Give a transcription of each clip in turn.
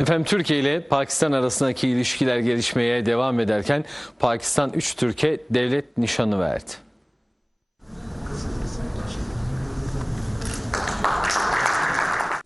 Efendim Türkiye ile Pakistan arasındaki ilişkiler gelişmeye devam ederken Pakistan 3 Türkiye devlet nişanı verdi.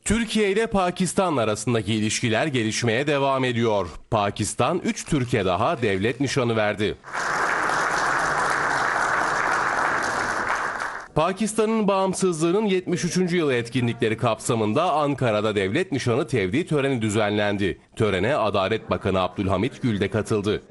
Türkiye ile Pakistan arasındaki ilişkiler gelişmeye devam ediyor. Pakistan 3 Türkiye daha devlet nişanı verdi. Pakistan'ın bağımsızlığının 73. yılı etkinlikleri kapsamında Ankara'da devlet nişanı tevdi töreni düzenlendi. Törene Adalet Bakanı Abdülhamit Gül de katıldı.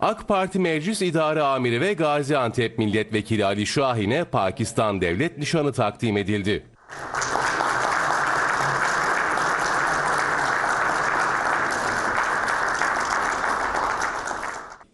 AK Parti Meclis İdare Amiri ve Gaziantep Milletvekili Ali Şahin'e Pakistan Devlet Nişanı takdim edildi.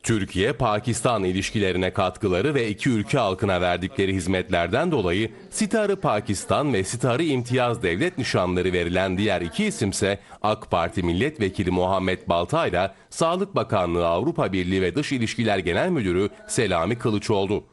Türkiye, Pakistan ilişkilerine katkıları ve iki ülke halkına verdikleri hizmetlerden dolayı Sitarı Pakistan ve Sitarı İmtiyaz Devlet nişanları verilen diğer iki isimse AK Parti Milletvekili Muhammed Baltay'la Sağlık Bakanlığı Avrupa Birliği ve Dış İlişkiler Genel Müdürü Selami Kılıçoğlu.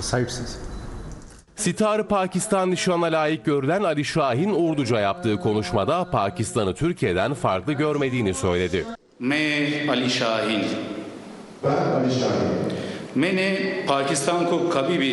Sahipsiz. Sitarı Pakistan nişana layık görülen Ali Şahin Urduca yaptığı konuşmada Pakistan'ı Türkiye'den farklı görmediğini söyledi. मैं अली शाहीन. मैंने पाकिस्तान को कभी भी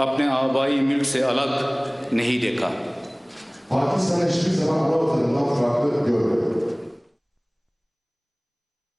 अपने आबाई मुल्क से अलग नहीं देखा Pakistan'ı hiçbir zaman ana vatanından farklı görmedim.